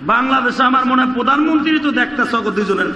বাংলাদেশে আমার মনে হয় প্রধানমন্ত্রী তো দেখতেছ দুজনের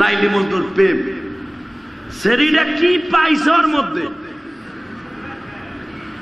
লাইলি মজদুর প্রেম। সেরিটা কি পাইছে ওর মধ্যে?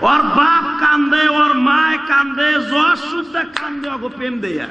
ওর বাপ কান্দে, ওর মায় কান্দে জজ সুদ্ধা কান্দে ওকে প্রেম দেয়া।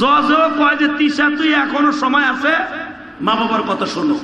জজও কয় যে তিসা তুই এখনও সময় আছে? মা বাবার কথা শোনো।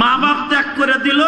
মা বাপ ত্যাগ করে দিল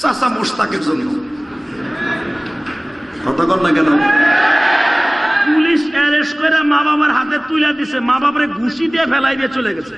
চাষা মোস্তাকের জন্য। কথা কর না কেন? পুলিশ অ্যারেস্ট করে মা বাবার হাতে তুলে দিছে মা বাবারে ঘুষি দিয়ে ফেলাই দিয়ে চলে গেছে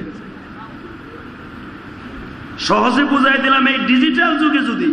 সহজে বুঝাই দিলাম এই ডিজিটাল যুগে যদি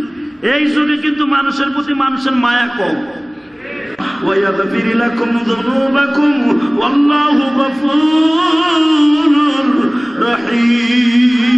এই যুগে কিন্তু মানুষের প্রতি মানুষের মায়া কম ويغفر لكم ذنوبكم والله غفور رحيم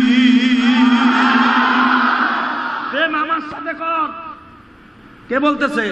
প্রেম আমার সাথে কর কে বলতেছে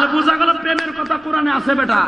তাহলে বোঝা গেল প্রেমের কথা কোরআনে আছে বেটা।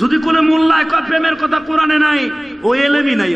যদি কোনো মোল্লায় কয় প্রেমের কথা কোরআনে নাই ও এলেমি নাই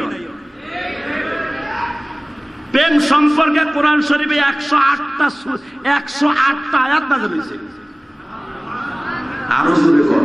প্রেম সম্পর্কে কোরআন শরীফে একশো আটটা একশো আটটা আয়াত নাজল হয়েছে আরও জোরে কর।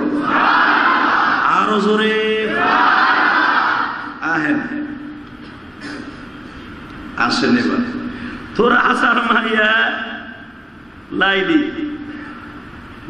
আরও জোরে। আহেন আসেন এবার। তোর আসার মাইয়া লাইলি।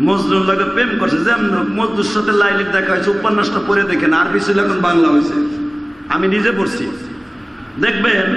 মজনুর লাগে প্রেম করছে। যেমন মজদুর সাথে লাইলির দেখা হয়েছে, উপন্যাসটা পড়ে দেখেন আরবি ছিল এখন বাংলা হয়েছে। আমি নিজে পড়ছি। দেখবেন,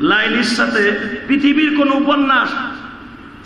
লাইলির সাথে পৃথিবীর কোন উপন্যাস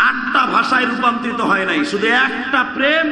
আটটা ভাষায় রূপান্তরিত হয় নাই। শুধু একটা প্রেম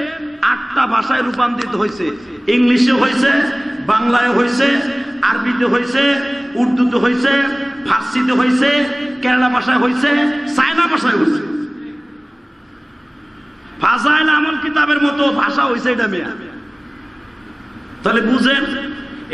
আটটা ভাষায় রূপান্তরিত হয়েছে। ইংলিশে হয়েছে বাংলায় হয়েছে, আরবিতে হয়েছে, উর্দুতে হয়েছে, ফার্সিতে হয়েছে, কেরালা ভাষায় হয়েছে, চায়না ভাষায় হয়েছে। ফাজাইল আমল কিতাবের মতো ভাষা হয়েছে এটা মেয়া। তাহলে বুঝেন,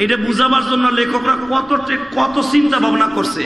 এটা বুঝাবার জন্য লেখকরা কত কত চিন্তা ভাবনা করছে।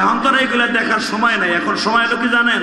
এখন তো এগুলা দেখার সময় নাই, এখন সময় কি জানেন?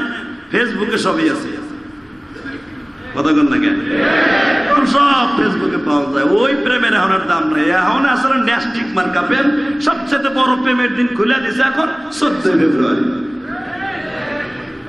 ফেসবুকে সবই আছে। কন না এখন সব ফেসবুকে পাওয়া যায়। ওই প্রেমের এখন আর দাম নাই। এখন আসলে ন্যাস্টিক মার্কা প্রেম সবচেয়ে বড় প্রেমের দিন খুলে দিছে এখন চোদ্দই ফেব্রুয়ারি।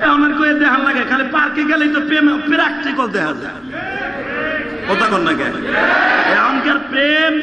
আর কয়ে দেখার লাগে খালি পার্কে গেলেই তো প্রেম প্র্যাকটিক্যাল দেখা যায়। কথা কন না কেন এখনকার প্রেম,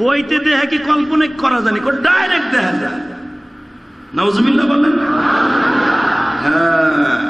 বইতে দেখে কি কল্পনা করা জানি ডাইরেক্ট দেখা যায়। নাউজুবিল্লাহ বলেন হ্যাঁ।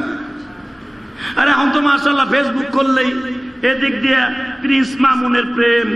আরে এখন তো মার্শাল্লাহ ফেসবুক করলেই এদিক দিয়ে প্রিন্স মামুনের প্রেম,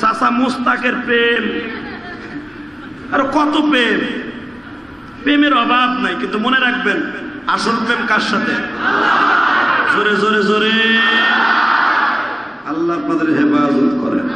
চাচা মুস্তাকের প্রেম, আর কত প্রেম। প্রেমের অভাব নাই, কিন্তু মনে রাখবেন আসল প্রেম কার সাথে? জোরে জোরে জোরে। আল্লাহ আপনাদের হেফাজত করেন।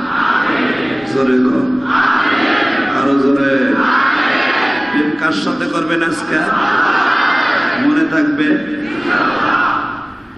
জোরে কর। আরও জোরে। প্রেম কার সাথে করবেন আজকে? মনে থাকবে?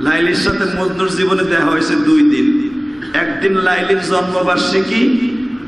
লাইলির সাথে মজনুর জীবনে দেখা হয়েছে দুই দিন। একদিন লাইলির জন্মবার্ষিকী,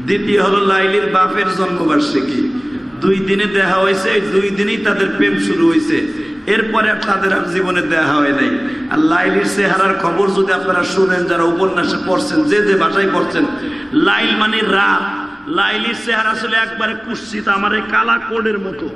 দ্বিতীয় হলো লাইলির বাপের জন্মবার্ষিকী। দুই দিনে দেখা হয়েছে দুই দিনেই তাদের প্রেম শুরু হয়েছে। এরপরে তাদের আর জীবনে দেখা হয় নাই। আর লাইলির চেহারার খবর যদি আপনারা শুনেন, যারা উপন্যাসে পড়ছেন, যে যে ভাষায় পড়ছেন, লাইল মানে রাত। লাইলির চেহারা ছিল একবারে কুৎসিত আমার এই কালা কোডের মতো।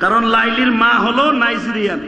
কারণ লাইলির মা হলো নাইজেরিয়ান।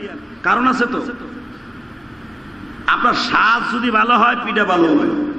কারণ আছে তো? আপনার স্বাদ যদি ভালো হয়, পিঠা ভালো হয়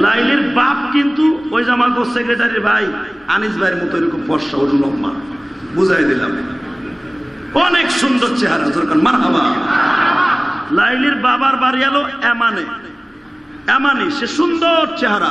লাইলির বাপ কিন্তু ওই যে আমার সেক্রেটারি ভাই, আনিস ভাইয়ের মতো এরকম ফর্সা ওর লম্বা। বুঝাই দিলাম। অনেক সুন্দর চেহারা, দরকার, মারহাবা। লাইলির বাবার বাড়ি এলো এমানে। এমানি, সে সুন্দর চেহারা।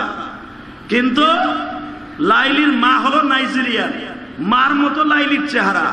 কিন্তু লাইলির মা হলো নাইজেরিয়ান। মার মতো লাইলির চেহারা।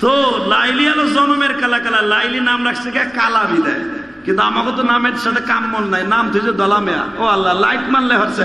তো লাইলি হলো জনমের কালা কালা লাইলি নাম রাখছে কালা বিদায় কিন্তু আমাকে তো নামের সাথে কাম মন নাই। নাম তুই দলামেয়া। ও আল্লাহ, লাইট মারলে হচ্ছে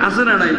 আছে না নাই?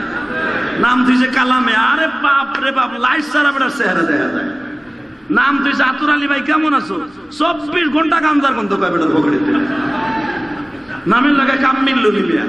নাম যে কালামে, আরে বাপ রে বাপ লাইট ছাড়া বেটার চেহারা দেখা যায়। নাম যে আতুর আলী ভাই, কেমন আছো? চব্বিশ ঘণ্টা কামদার গন্ধ পায় বেটার নামের লাগে কাম মিলল নিবিয়া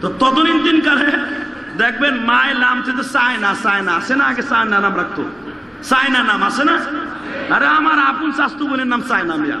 তো ততদিন দিন কালে দেখবেন মায়ের নাম থেকে চায় না চায় না আছে না আগে চায় না নাম রাখতো? চায়না নাম আছে না? আরে আমার আপন শাস্তু বোনের নাম চায়না মিয়া।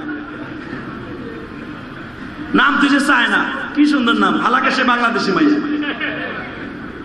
নাম তুই যে চায়না কি সুন্দর নাম। হালাকে সে বাংলাদেশি মাইয়া।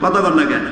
কথা বল না কেন?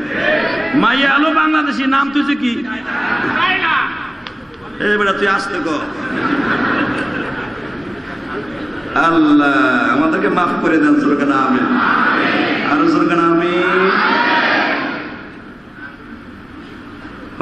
মাইয়া, আলো বাংলাদেশি, নাম তুই কি? এ বেটা, তুই আসতে কর আল্লাহ, আমাদেরকে মাফ করে দেন সুরকান আমি আরও সুরকান আমি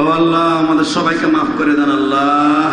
ও আল্লাহ, আমাদের সবাইকে মাফ করে দেন, আল্লাহ।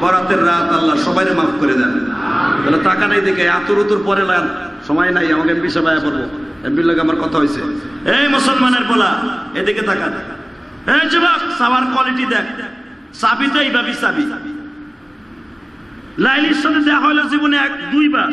বরাতের রাত, আল্লাহ সবাইকে মাফ করে দেন। তাহলে টাকা নেই দেখে আতুর উতুর পরে লান সময় নাই, আমাকে সবাই পড়ব। এমপির আমার কথা হয়েছে এই মুসলমানের বলা এদিকে তাকা এই যুবক সাবার কোয়ালিটি দেখ। চাবি তো এইভাবেই চাবি লাইলির সাথে দেখা হলো জীবনে এক, দুইবার।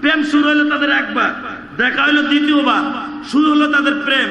প্রেম শুরু হলো তাদের একবার। দেখা হলো দ্বিতীয়বার। শুরু হলো তাদের প্রেম।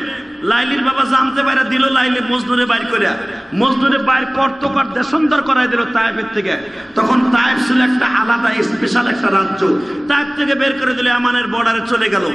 লাইলির বাবা জানতে পারে দিল লাইলি মজনুরে বাইর করিয়া। মজনুরে বাইর করতে কর দেশান্তর করাই দিল তাইফের থেকে। তখন তাইফ ছিল একটা আলাদা স্পেশাল একটা রাজ্য। তাইফ থেকে বের করে দিলে আমানের বর্ডারে চলে গেল।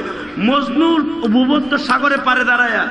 মজনুর ভূমধ্য সাগরে পারে দাঁড়ায়া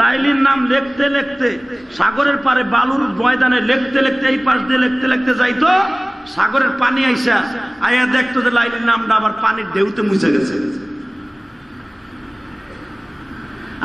লাইলির নাম লিখতে লিখতে, সাগরের পারে বালুর ময়দানে লিখতে লিখতে, এই পাশ দিয়ে লিখতে লিখতে যাইতো, সাগরের পানি আইসা আয়া দেখতো যে লাইলির নামটা আবার পানির ঢেউতে মুছে গেছে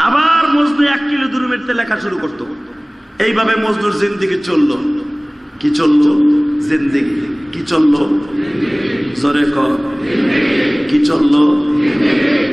আবার মজনু এক কিলো দূরমেরতে লেখা শুরু করতো। এইভাবে মজনুর জিন্দিগি চলল। কি চলল? জিন্দিগি। কি চলল? জোরে ক। কি চলল?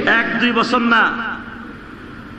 এক, দুই বছর না।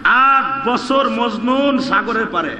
আট বছর মজনুন সাগরের পারে।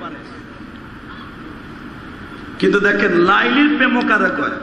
কিন্তু দেখেন, লাইলির প্রেমকারা কয়?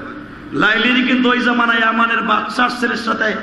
লাইলিরই কিন্তু ওই জামানায় আমানের বাচ্চার ছেলের সাথে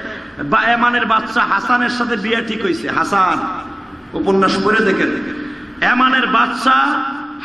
বা এমানের বাচ্চা হাসানের সাথে বিয়ে ঠিক হয়েছে হাসান। উপন্যাস পড়ে দেখেন। এমানের বাচ্চা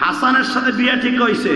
হাসানের সাথে বিয়ে ঠিক হয়েছে।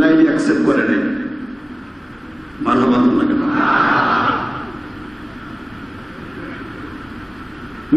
লাইলি অ্যাকসেপ্ট করে নেই। ভালো বান্ধব লাগে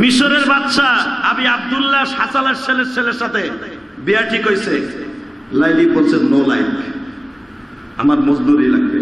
মিশরের বাচ্চা আবি আবদুল্লাহ হাসালের ছেলের ছেলের সাথে বিয়া ঠিক হয়েছে। লাইলি বলছে নো লাইক আমার মজদুরি লাগবে।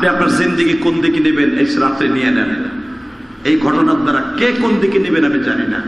আপনি আপনার জিন্দিগি কোন দিকে নেবেন, এই রাত্রে নিয়ে নেন। এই ঘটনার দ্বারা কে কোন দিকে নেবেন আমি জানি না।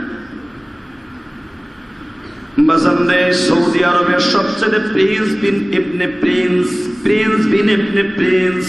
সৌদি আরবের সবচেয়ে প্রিন্স বিন ইবনে প্রিন্স প্রিন্স বিন ইবনে প্রিন্স।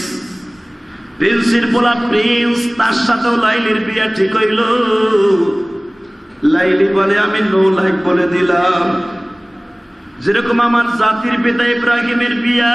প্রিন্সির পোলা প্রিন্স, তার সাথেও লাইলির বিয়া ঠিক হইল। লাইলি বলে, আমি নো লাইক বলে দিলাম, যেরকম আমার জাতির পিতা ইব্রাহিমের বিয়া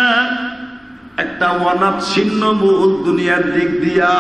একটা অনাথ ছিন্ন মূল দুনিয়ার দিক দিয়া।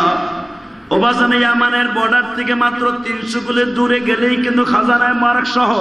ওবাজানে ইয়ামানের বর্ডার থেকে মাত্র তিনশো গুলে দূরে গেলেই কিন্তু খাজানায় মার্ক সহ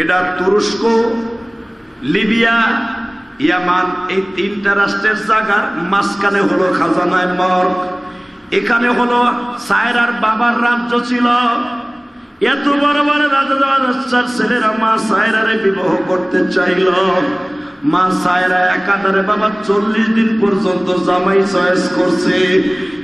এটা তুরস্ক, লিবিয়া, ইয়ামান, এই তিনটা রাষ্ট্রের জায়গার মাঝখানে হলো খাজানায় মর্গ। এখানে হলো সায়রার বাবার রাজ্য ছিল। এত বড় বড় রাজা ছেলেরা মা সায়রারে বিবাহ করতে চাইল। মা সায়রা একাধারে বাবা চল্লিশ দিন পর্যন্ত জামাই চয়েস করছে,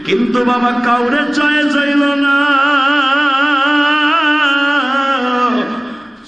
কিন্তু বাবা কাউরে চয়েস হইল না।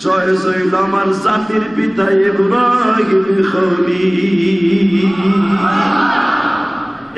চয়েস হইল আমার জাতির পিতা ইব্রাহিম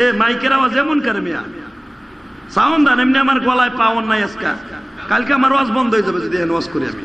এ, মাইকের আওয়াজ এমন করে মিয়া। সাউন্ড এমনি আমার গলায় পাওয়ার নাই আজকা। কালকে আমার ওয়াজ বন্ধ হয়ে যাবে যদি ওয়াজ করি আমি।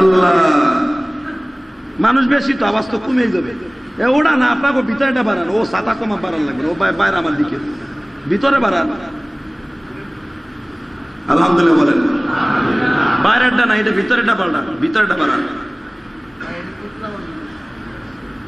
আল্লাহ। মানুষ বেশি তো, আওয়াজ তো কমে যাবে। ওটা না আপনাকে ভিতরেটা বাড়ান। ও সাতা কমা বাড়ান লাগবে, ও বাইরে আমার দিকে। ভিতরে বাড়ান। আলহামদুলিল্লাহ বলেন। বাইরেরটা না, এটা ভিতরেটা বাড়ান ভিতরেটা বাড়ান।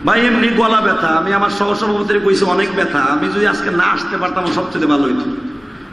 ভাই, এমনি গলা ব্যথা। আমি আমার সহসভাপতির কইছি অনেক ব্যথা। আমি যদি আজকে না আসতে পারতাম সবচেয়ে ভালো হইতো।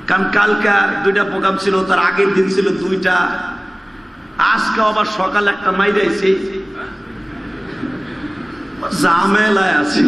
কারণ কালকে দুইটা প্রোগ্রাম ছিল, তার আগের দিন ছিল দুইটা। আজকে আবার সকাল একটা মাইরাইছি ঝামেলায় আছি।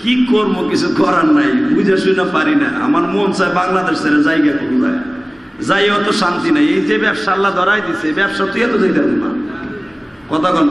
কি করব কিছু করার নাই, বুঝে শুনে পারি না। আমার মন চায় বাংলাদেশ ছেড়ে জায়গা যায় যাই অত শান্তি নাই। এই যে ব্যবসা আল্লাহ ধরাই দিছে, ব্যবসা তুই এত যাইতে না। কথা কন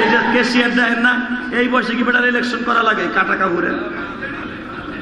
এই যে কেসিয়ার দেয় না, এই বয়সে কি বেটার ইলেকশন করা লাগে? কাটা কাপড়ে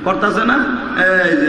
করতেছে না? এই যে।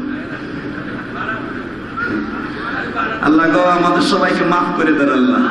আল্লাহ গো, আমাদের সবাইকে মাফ করে দেন আল্লাহ।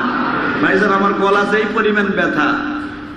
ভাইজান, আমার গলা যেই পরিমাণ ব্যথা,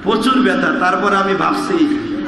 প্রচুর ব্যথা, তারপরে আমি ভাবছি,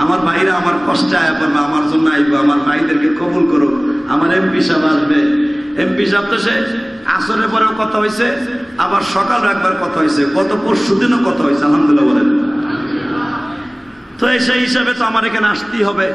আমার ভাইরা আমার কষ্টে আয়া পড়বে, আমার জন্য আইবো, আমার ভাইদেরকে কবুল করো আমার এমপি সাহেব আসবে। এমপি সাহেব তো সে আসরের পরেও কথা হয়েছে আবার সকালে একবার কথা হয়েছে গত পরশু দিনও কথা হয়েছে আলহামদুলিল্লাহ বলেন। তো এই সেই হিসাবে তো আমার এখানে আসতেই হবে।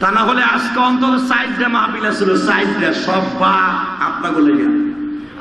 তা না হলে আজকে অন্তত সাইডটা মাহবিলা ছিল সাইডটা সব বা আপনাকে লেগে।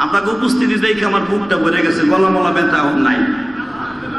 আপনাকে উপস্থিতি দেখে আমার বুকটা ভরে গেছে, গলা মলা ব্যথা নাই।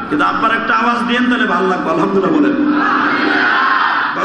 কিন্তু আপনার একটা আওয়াজ দিন তাহলে ভালো লাগবে, আলহামদুলিল্লাহ বলেন।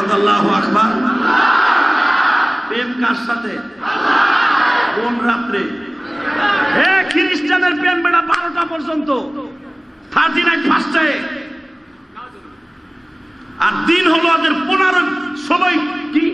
তো আকবার। প্রেম কার সাথে? কোন রাত্রে? হে খ্রিস্টানের প্রেম বেড়া বারোটা পর্যন্ত। থার্টি নাইট ফার্স্টে আর দিন হলো ওদের পনেরো, ষোলোই কি?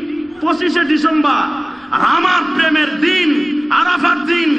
পঁচিশে ডিসেম্বর। আর আমার প্রেমের দিন আরাফার দিন,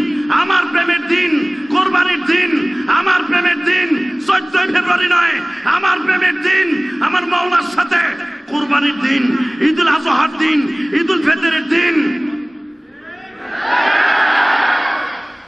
আমার প্রেমের দিন, কোরবানির দিন, আমার প্রেমের দিন, চোদ্দই ফেব্রুয়ারি নয়, আমার প্রেমের দিন, আমার মৌলার সাথে কোরবানির দিন, ঈদুল আজহার দিন, ঈদুল ফেতরের দিন।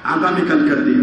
আগামীকালকার দিন।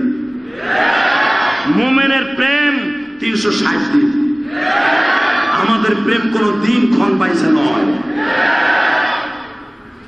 মোমেনের প্রেম তিনশো ষাট দিন। আমাদের প্রেম কোনো দিন ক্ষণ পাইছে নয়।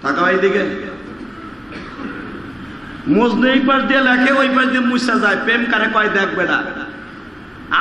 টাকা ভাই দিকে মজনু এই দিয়ে লেখে, ওই দিয়ে মুসা যায়। প্রেম কারে কয় দেখবে না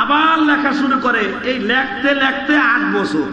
আবার লেখা শুরু করে, এই লেখতে লেখতে আট বছর।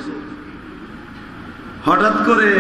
হঠাৎ করে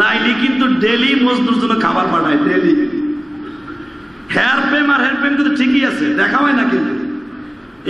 লাইলি কিন্তু ডেলি মজদুর জন্য খাবার পাঠায়, ডেলি। হেয়ার প্রেম আর হেয়ার প্রেম কিন্তু ঠিকই আছে দেখা হয় না কিন্তু।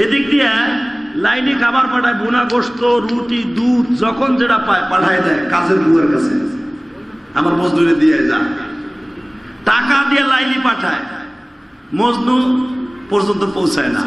এদিক দিয়ে লাইনি খাবার পাঠায় বোনা গোস্ত রুটি, দুধ, যখন যেটা পায়, পাঠায় দেয় কাজের বুয়ের কাছে। আমার মজদুরে দিয়ে যা টাকা দিয়ে লাইনি পাঠায়, মজনু পর্যন্ত পৌঁছায় না।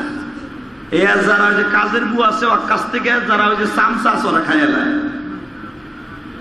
এ আর যারা ওই যে কাজের বু আছে, ওর কাছ থেকে যারা ওই যে আছে, ওরা খাইয়া লায়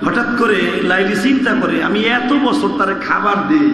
হঠাৎ করে লাইলি চিন্তা করে, আমি এত বছর তারে খাবার দিই।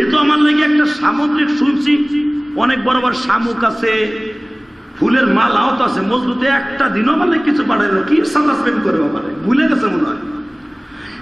এ তো আমার লাগে একটা সামুদ্রিক শুনছি, অনেক বড় বড় শামুক আছে, ফুলের মালাও তো আছে। মজবুতে একটা দিনও মানে কিছু পাঠায় না, কি সাদা প্রেম করে বাবারে ভুলে গেছে মনে হয়।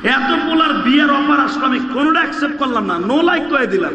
এত পোলার বিয়ের অফার আসলো, আমি কোনোটা অ্যাকসেপ্ট করলাম না। নো লাইক করে দিলাম।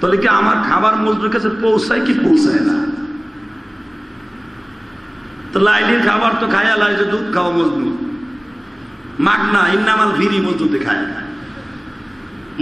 তাহলে কি আমার খাবার মজদুর কাছে পৌঁছায় কি পৌঁছায় না? তো লাইলির খাবার তো খায়া লাই যে দুধ খাওয়া মজদুর। মাগনা, ইন্নামাল ভিরি মজদুতে খায়।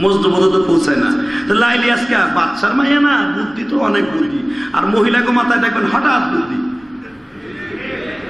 মজদুর মতো তো পৌঁছায় না। তো লাইলি আজকে বাচ্চার মাইয়া না, বুদ্ধি তো অনেক বুদ্ধি। আর মহিলাকে মাথায় দেখবেন হঠাৎ বুদ্ধি।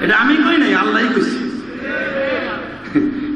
এটা আমি কই নাই আল্লাহ কইছি।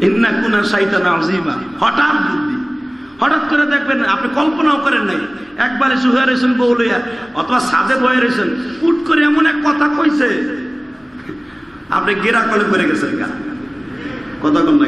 ইন্না কুনা শাইতান আজিমা হঠাৎ হঠাৎ করে দেখবেন আপনি কল্পনাও করেন নাই। একবার হয়ে রয়েছেন বউ লইয়া, অথবা সাজে বয়ে রয়েছেন পুট করে এমন এক কথা কইছে। আপনি গেরা কলে পড়ে গেছেন গা। কথা কম না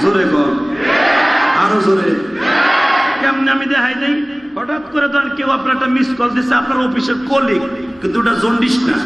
জোরে কম আরও জোরে। কেমনে আমি দেখাই দেই? হঠাৎ করে ধরেন কেউ আপনার একটা মিস কল দিচ্ছে আপনার অফিসের কলিগ কিন্তু ওটা জন্ডিস না।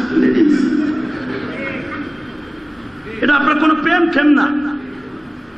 এটা আপনার কোনো প্রেম ঠেম না।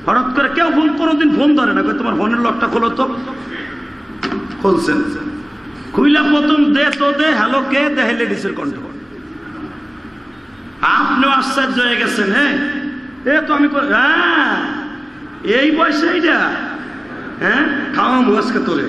হঠাৎ করে কেউ ফোন কোনোদিন ফোন ধরে না তোমার ফোনের লকটা খোলো তো। খুলছেন। খুইলা প্রথম দে তো দে, হ্যালো কে দেহে লেডিসের কণ্ঠ। আপনিও আশ্চর্য হয়ে গেছেন হ্যাঁ এ তো আমি হ্যাঁ এই বয়সে এইটা হ্যাঁ খাওয়া মুসকে তোরে।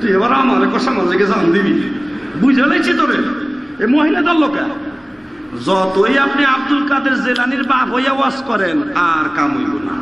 তুই এবার আমার কষা মাঝে গেছে আন দিবি। বুঝে লাইছি তোরে। এ মহিলা দল লোকা। যতই আপনি আব্দুল কাদের জেলানির বাপ হইয়া ওয়াজ করেন, আর কাম না।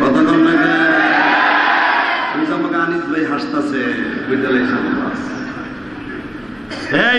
কথা ভাই হাসতাছে বিদ্যালয়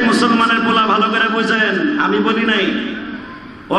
মুসলমানের বলা ভালো করে বুঝেন, আমি বলি নাই।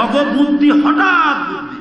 অগ বুদ্ধি, হঠাৎ বুদ্ধি।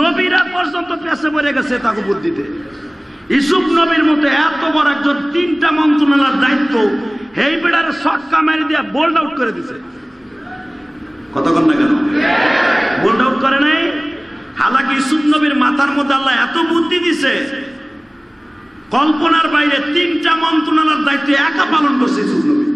নবীরা পর্যন্ত পেছে পড়ে গেছে তাকে বুদ্ধিতে। ইসুফ নবীর মতো এত বড় একজন তিনটা মন্ত্রণালয়ের দায়িত্ব এই বেড়ার শর্টকা মেরে দিয়ে বোল্ড আউট করে দিছে। কতক্ষণ না কেন? বোল্ড আউট করে নাই। হালাকি ইসুফ নবীর মাথার মধ্যে আল্লাহ এত বুদ্ধি দিছে। কল্পনার বাইরে তিনটা মন্ত্রণালয়ের দায়িত্ব একা পালন করছে ইসুফ নবী।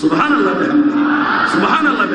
সুবহান আল্লাহ সুবহান আল্লাহ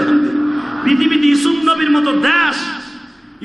পৃথিবীতে ইসুফ নবীর মতো দেশ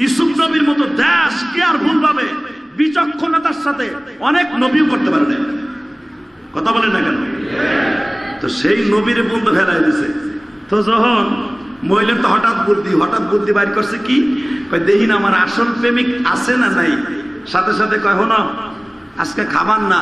ইসুফ নবীর মতো দেশ কে আর ভুল পাবে বিচক্ষণতার সাথে অনেক নবীও করতে পারে না কথা বলেন না কেন? তো সেই নবীর বন্ধু ফেলাই দিছে। তো যখন মহিলার তো হঠাৎ বুদ্ধি হঠাৎ বুদ্ধি বাইর করছে কি? কয়, দেখি না, আমার আসল প্রেমিক আছে না নাই? সাথে সাথে কয়, হন, আজকে খাবার না।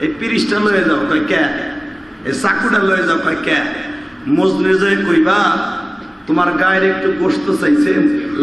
এই পিরিশটা লয়ে যাও। কয়, কে? এই চাকুটা লয়ে যাও। কয়, কে? মজনে যে কইবা তোমার গায়ের একটু গোস্ত চাইছে,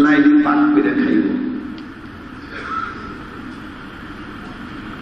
লাইলি পাক করে খাইব।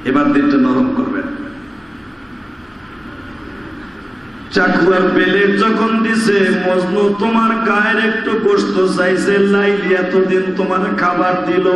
এবার দিনটা নরম করবেন। চাকুয়ার বেলে যখন দিছে, মজনু তোমার গায়ের একটু গোস্ত চাইছে, লাইলি এতদিন তোমার খাবার দিল।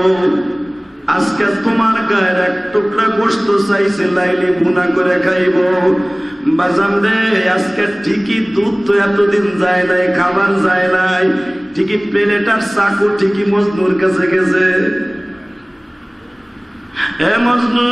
আজকে তোমার গায়ের এক টুকরা গোস্ত চাইছে, লাইলি ভুনা করে খাইব। বাজান রে আজকে ঠিকই দুধ তো এতদিন যায় নাই, খাবার যায় নাই। ঠিকই প্লেটার চাকু ঠিকই মজনুর কাছে গেছে। এ মজনু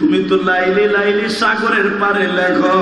তুমি তো লাইলি লাইলি সাগরের পারে লেখো।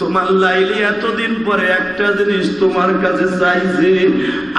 তোমার লাইলি এতদিন পরে একটা জিনিস তোমার কাছে চাইছে।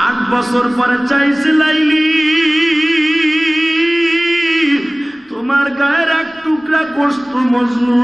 আট বছর পরে চাইছে লাইলি। তোমার গায়ের এক টুকরা গোস্ত মজনু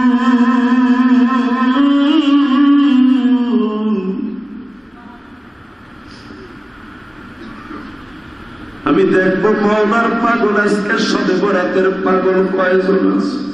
আমি দেখব মহলার পাগল, আজকে সবে বরাতের পাগল কয়জন আছে?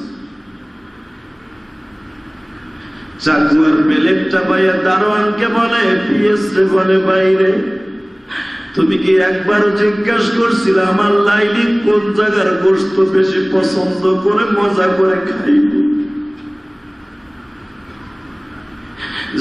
চাকুয়ার বেলেটটা বাইয়া দারোয়ানকে বলে পিএস বলে বাইরে। তুমি কি একবারও জিজ্ঞাসা করছিলে, আমার লাইলি কোন জায়গার গোস্ত বেশি পছন্দ করে, মজা করে খাইব?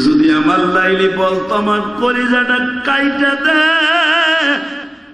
যদি আমার লাইলি বলতো, আমার কলিজাটা কাইটা দে,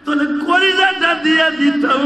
তাহলে কলিজাটা দিয়ে দিতাম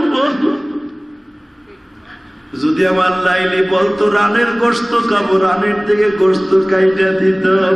যদি আমার লাইলি বলতো, রানের গোস্ত খাব, রানের থেকে গোস্ত কাইটা দিতাম।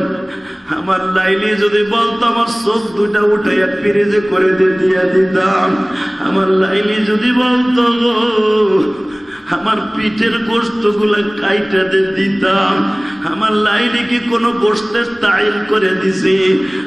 আমার লাইলি যদি বলতো, আমার চোখ দুটা উঠাইয়া ফিরিজে করে দিয়ে দিয়া দিতাম। আমার লাইলি যদি বলতো, গো আমার পিঠের গোস্তগুলা কাইটাতে দিতাম। আমার লাইনে কি কোনো গোস্তের তাইল করে দিছে?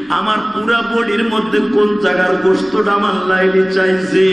আমার পুরা বডির মধ্যে কোন জায়গার গোস্তটা আমার লাইনে চাইছে?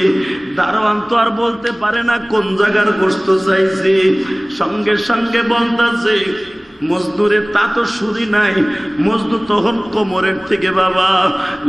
দারোয়ান তো আর বলতে পারে না কোন জায়গার গোস্ত চাইছে। সঙ্গে সঙ্গে বলতেছে মজদুরের তা তো শুধু নাই মজদুর তখন কোমরের থেকে বাবা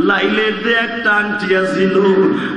লাইলের দিয়ে একটা আংটি আছিল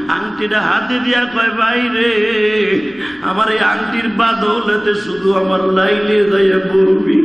আংটিটা হাতে দিয়া কয় বাইরে আমার এই আংটির বাদৌলেতে শুধু আমার লাইলে যাইয়া বলবি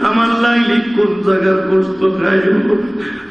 আমার লাইলি কোন জায়গার গোস্ত খাইব?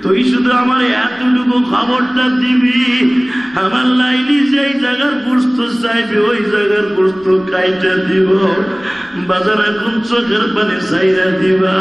তুই শুধু আমার এতটুকু খবরটা দিবি আমার লাইলি যেই জায়গার গোস্ত চাইবে, ওই জায়গার গোস্ত খাইটা দিব। বাজার এখন চোখের পানি চাইরা দিবা।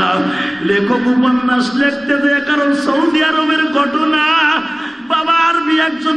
লেখক উপন্যাস লিখতে দেয় কারণ সৌদি আরবের ঘটনা। বাবা একজন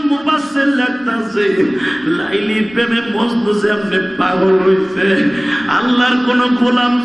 লাইলি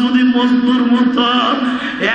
যদি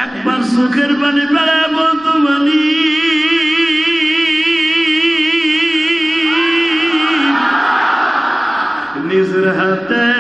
একবার চোখের পানি বেড়ায় বলতো মানি নিজের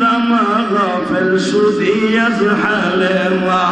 دم غافل شدی از حال ما.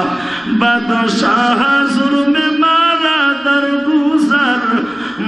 بدشاہ ظلم مارا در گزر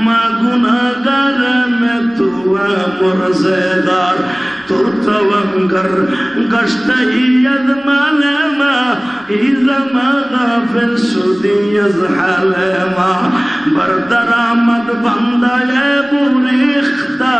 ما گناہ گر میں تو امر زیدار تو توانگر گشت اید مال ما. از ما غافل شدی از حال ما. بردر آمد بندہ بریختہ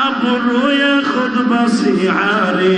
আবরুয়ে খুদ বাসিহারে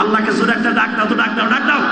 আল্লাহকে সুরে একটা ডাক দাও তো, ডাক দাও ডাক দাও।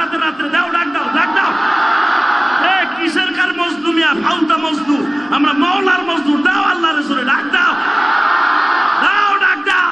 রাতে রাত্রে দাও, ডাক দাও ডাক দাও। কিসের কার মজদুমিয়া ফাউতা মজদু আমরা মৌলার মজদুর দাও আল্লাহর সুরে ডাক দাও। দাও, ডাক দাও।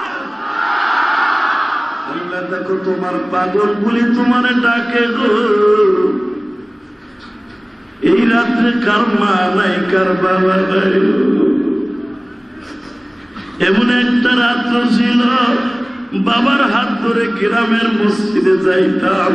আল্লাহ দেখো তোমার পাগল বলি তোমার ডাকে গো। এই রাত্রে কার মা নাই, কার বাবা নাই এমন একটা রাত্র ছিল, বাবার হাত ধরে গ্রামের মসজিদে যাইতাম।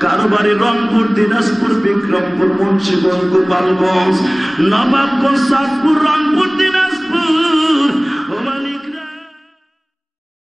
কারও বাড়ি রংপুর, দিনাজপুর, বিক্রমপুর, মুন্সিগঞ্জ, গোপালগঞ্জ, নবাবগঞ্জ সাতপুর রংপুর